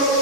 you.